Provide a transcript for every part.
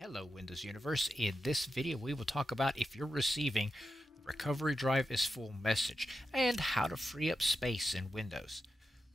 Hello Windows Universe. In this video we will talk about if you're receiving the recovery drive is full message and how to free up space in Windows.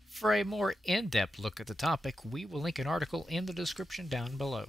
For a more in-depth look at the topic, we will link an article in the description down below.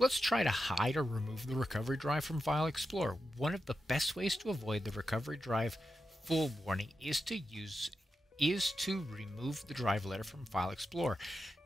Let's try to hide or remove the recovery drive from File Explorer. One of the best ways to avoid the recovery drive full warning is to use is to remove the drive letter from File Explorer.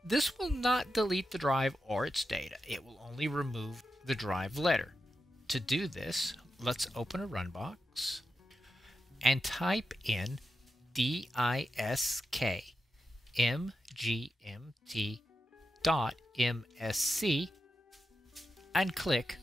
This will not delete the drive or its data. It will only remove the drive letter. To do this, let's open a run box and type in disk and click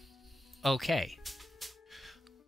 OK.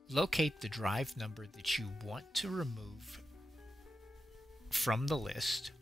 Locate the drive number that you want to remove from the list.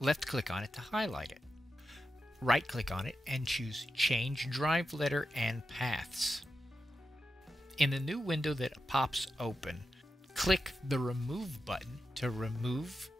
Left click on it to highlight it right click on it and choose Change Drive Letter and Paths. In the new window that pops open, click the Remove button to remove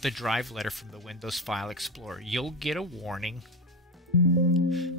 the drive letter from the Windows File Explorer. You'll get a warning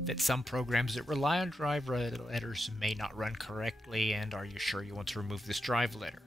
that some programs that rely on drive letters may not run correctly and are you sure you want to remove this drive letter?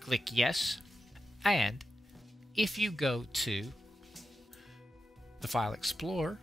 Click Yes and if you go to the File Explorer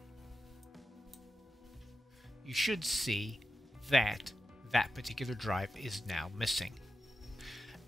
you should see that that particular drive is now missing.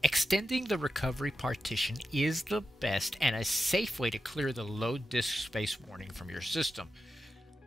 Extending the recovery partition is the best and a safe way to clear the load disk space warning from your system.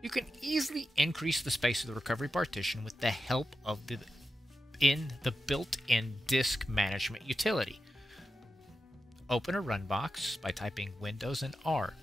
You can easily increase the space of the recovery partition with the help of the in the built-in disk management utility. Open a run box by typing Windows and R.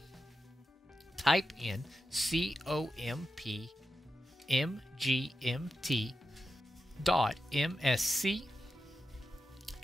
Type in COMP mgmt.msc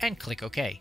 and click OK.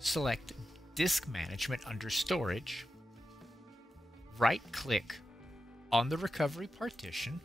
Select Disk Management under Storage. Right click on the recovery partition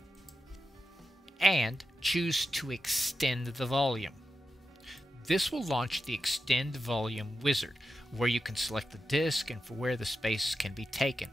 and choose to extend the volume. This will launch the Extend Volume wizard, where you can select the disk and for where the space can be taken.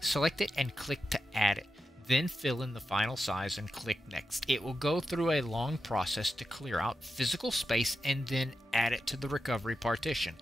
Select it and click to add it then fill in the final size and click Next. It will go through a long process to clear out physical space and then add it to the recovery partition.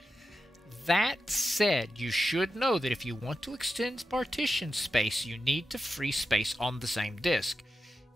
That said, you should know that if you want to extend partition space, you need to free space on the same disk.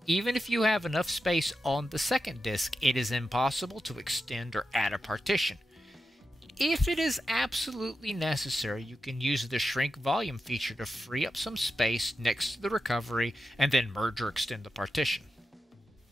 Even if you have enough space on the second disk, it is impossible to extend or add a partition. If it is absolutely necessary, you can use the shrink volume feature to free up some space next to the recovery and then merge or extend the partition.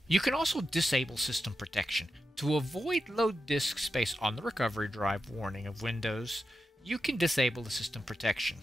You can also disable system protection. To avoid low disk space on the recovery drive warning of Windows, you can disable the system protection.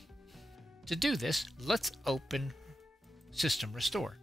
To do this, let's open System Restore.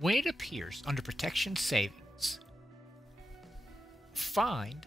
When it appears under Protection Savings, find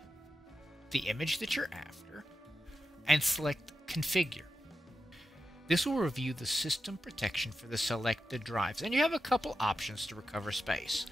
the image that you're after and select Configure. This will review the system protection for the selected drives, and you have a couple options to recover space.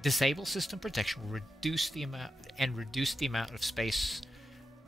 Disable system protection will reduce the amount and reduce the amount of space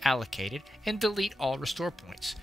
allocated and delete all restore points.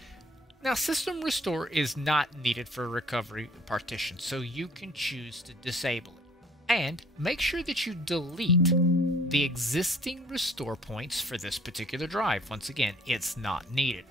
Now, System Restore is not needed for recovery partition, so you can choose to disable it. And make sure that you delete the existing restore points for this particular drive. Once again, it's not needed.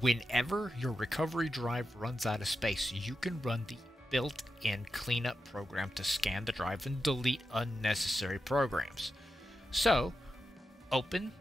Whenever your recovery drive runs out of space, you can run the built-in cleanup program to scan the drive and delete unnecessary programs. So, open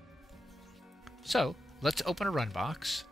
so let's open a run box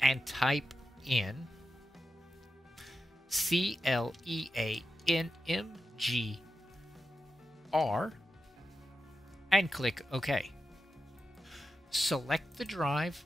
and type in C L E A N M G R and click OK. Select the drive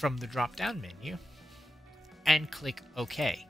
from the drop down menu and click OK.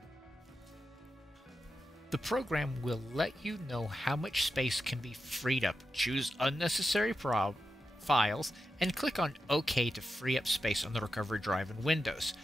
The program will let you know how much space can be freed up. Choose unnecessary files and click on OK to free up space on the recovery drive in Windows.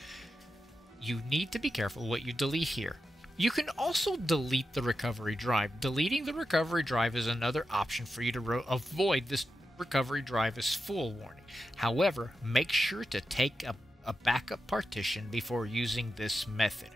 you need to be careful what you delete here. You can also delete the recovery drive. Deleting the recovery drive is another option for you to avoid this recovery drive is full warning. However, make sure to take a, a backup partition before using this method.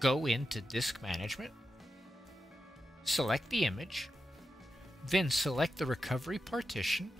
Go into Disk Management, select the image, then select the recovery partition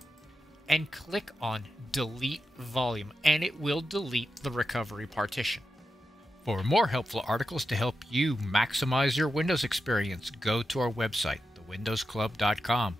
and click on Delete Volume and it will delete the recovery partition. For more helpful articles to help you maximize your Windows experience, go to our website, thewindowsclub.com.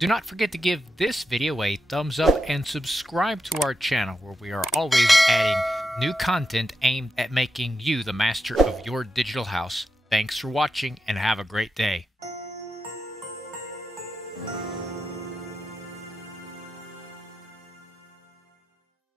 Do not forget to give this video a thumbs up and subscribe to our channel where we are always adding new content aimed at making you the master of your digital house. Thanks for watching and have a great day.